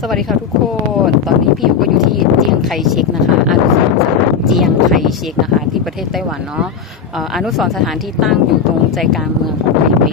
สวัสดีค่ะทุกคน ตอนนี้พี่อยู่ก็อยู่ที่เจียงไคเชกนะคะอนุสรณ์สถานเจียงไคเชกนะคะ ที่ประเทศไต้หวันเนาะอออนุสรณ์สถานที่ตั้งอยู่ตรงใจกลางเมืองของไทเป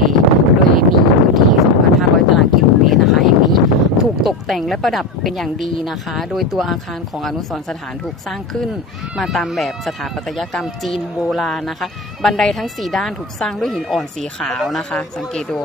โดยมีพื้นที่ 2,500 ตารางกิโลเมตรนะคะแห่งนี้ถูกตกแต่งและประดับเป็นอย่างดีนะคะ โดยตัวอาคารของอนุสรณ์สถานถูกสร้างขึ้น มาตามแบบสถาปัตยกรรมจีนโบราณนะคะ บันไดทั้ง 4 ด้านถูกสร้างด้วยหินอ่อนสีขาวนะคะ สังเกตดู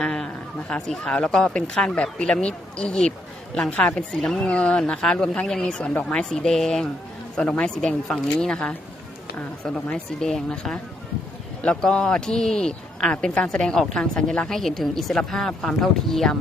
อ่านะคะสีขาวแล้วก็เป็นขั้นแบบพีระมิดอียิปต์หลังคาเป็นสีน้ำเงินนะคะ รวมทั้งยังมีสวนดอกไม้สีแดงสวนดอกไม้สีแดงอยู่ฝั่งนี้นะคะอ่าสวนดอกไม้สีแดงนะคะ แล้วก็ที่เป็นการแสดงออกทางสัญลักษณ์ให้เห็นถึงอิสรภาพความเท่าเทียม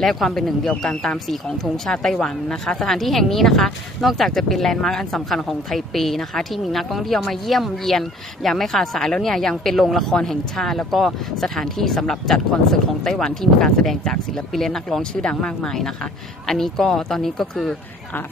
และความเป็นหนึ่งเดียวกันตามสีของธงชาติไต้หวันนะคะ สถานที่แห่งนี้นะคะ นอกจากจะเป็นแลนด์มาร์กอันสำคัญของไทเปนะคะ ที่มีนักท่องเที่ยวมาเยี่ยมเยียน อย่างไม่ขาดสายแล้วเนี่ยยังเป็นโรงละครแห่งชาติ แล้วก็สถานที่สำหรับจัดคอนเสิร์ตของไต้หวันที่มีการแสดงจากศิลปินและนักร้องชื่อดังมากมายนะคะ อันนี้ก็ตอนนี้ก็คือ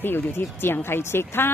พี่อยู่อยู่ที่เจียงไคเชกถ้า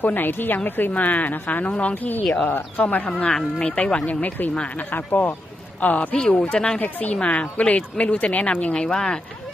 คนไหนที่ยังไม่เคยมานะคะ น้องๆที่เอ่อเข้ามาทำงานในไต้หวันยังไม่เคยมานะคะ ก็พี่อยู่จะนั่งแท็กซี่มา ก็เลยไม่รู้จะแนะนำยังไงว่า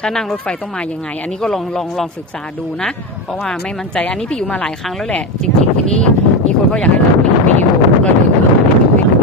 ถ้านั่งรถไฟต้องมายังไง อันนี้ก็ลองลองลองศึกษาดูนะ เพราะว่าไม่มั่นใจอันนี้พี่อยู่มาหลายครั้งแล้วแหละ จริง ๆ ทีนี้มีคนเขาอยากให้เรารีวิวก็เลยเออรีวิวให้ดู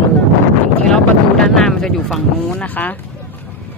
จริงๆแล้วประตูด้านหน้ามันจะอยู่ฝั่งนู้นนะคะ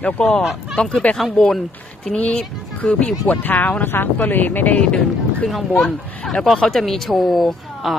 แล้วก็ต้องขึ้นไปข้างบน ทีนี้คือพี่อยู่ปวดเท้านะคะ ก็เลยไม่ได้เดินขึ้นข้างบน แล้วก็เขาจะมีโชว์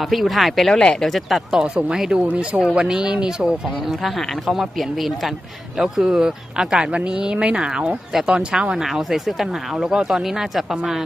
พี่อยู่ถ่ายไปแล้วแหละ เดี๋ยวจะตัดต่อส่งมาให้ดูมีโชว์วันนี้มีโชว์ของทหารเขามาเปลี่ยนเวรกันแล้วคืออากาศวันนี้ไม่หนาว แต่ตอนเช้าหนาวใส่เสื้อกันหนาว แล้วก็ตอนนี้น่าจะประมาณ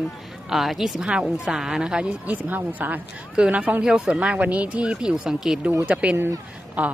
เอ่อ25 องศานะคะ 25 องศา คือนักท่องเที่ยวส่วนมากวันนี้ที่พี่อยู่สังเกตดูจะเป็น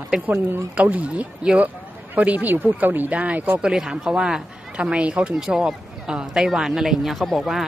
เป็นคนเกาหลี เยอะพอดีพี่อยู่พูดเกาหลีได้ ก็ก็เลยถามเขาว่าทำไมเขาถึงชอบ ไต้หวันอะไรอย่างเงี้ยเขาบอกว่า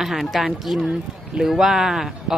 อาหารการกิน หรือว่า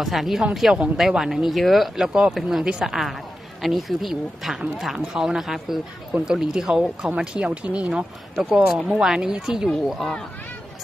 สถานที่ท่องเที่ยวของไต้หวันน่ะมีเยอะ แล้วก็เป็นเมืองที่สะอาด อันนี้คือพี่อยู่ถามถามเขานะคะ คือคนเกาหลีที่เขาเขามาเที่ยวที่นี่เนาะแล้วก็เมื่อวานนี้ที่อยู่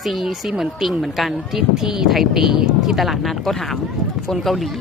ซีซีเหมือนติงเหมือนกันที่ที่ไทเปที่ตลาดนัดก็ถามคนเกาหลี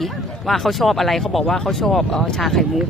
ว่าเขาชอบอะไรเขาบอกว่าเขาชอบออชาไข่มุก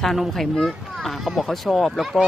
ชานมไข่มุกเขาบอกเขาชอบแล้วก็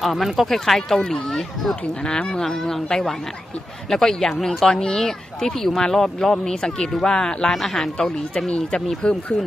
เออมันก็คล้ายๆเกาหลีพูดถึงนะเมืองเมืองไต้หวันอะแล้วก็อีกอย่างหนึ่งตอนนี้ที่พี่อยู่มารอบรอบนี้สังเกตดูว่าร้านอาหารเกาหลีจะมีจะมีเพิ่มขึ้น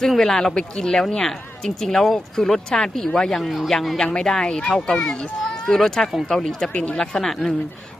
ซึ่งเวลาเราไปกินแล้วเนี่ยจริง ๆ แล้วคือรสชาติพี่อยู่ว่ายังยังยังไม่ได้เท่าเกาหลี คือรสชาติของเกาหลีจะเป็นอีกลักษณะหนึ่ง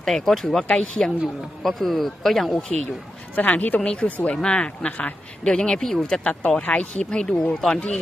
แต่ก็ถือว่าใกล้เคียงอยู่ ก็คือก็ยังโอเคอยู่ สถานที่ตรงนี้คือสวยมากนะคะ เดี๋ยวยังไงพี่อยู่จะตัดต่อท้ายคลิปให้ดูตอนที่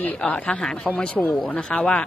ทหารเข้ามาโชว์นะคะว่า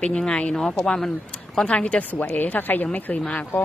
เป็นยังไงเนาะเพราะว่ามันค่อนข้างที่จะสวยถ้าใครยังไม่เคยมาก็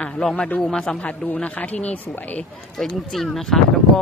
อลองมาดูมาสัมผัสดูนะคะ ที่นี่สวยสวยจริง ๆนะคะ แล้วก็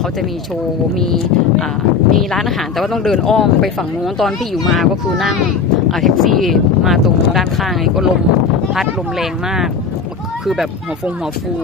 เขาจะมีโชว์มีมีร้านอาหารแต่ว่าต้องเดินอ้อมไปฝั่งนู้นตอนพี่อยู่มาก็คือนั่งแท็กซี่มาตรงด้านข้างไงก็ลมพัดลมแรงมาก คือแบบหัวฟงหัวฟู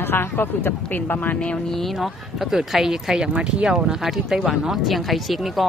นะคะ ก็คือจะเป็นประมาณแนวนี้เนาะถ้าเกิดใครใครอยากมาเที่ยวนะคะ ที่ไต้หวันเนาะเจียงไคเชกนี่ก็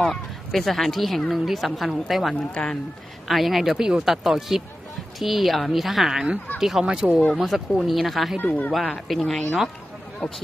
เป็นสถานที่แห่งหนึ่งที่สำคัญของไต้หวันเหมือนกันอ่ายังไงเดี๋ยวพี่อยู่ตัดต่อคลิป ที่มีทหารที่เขามาโชว์เมื่อสักครู่นี้นะคะ ให้ดูว่าเป็นยังไงเนาะโอเค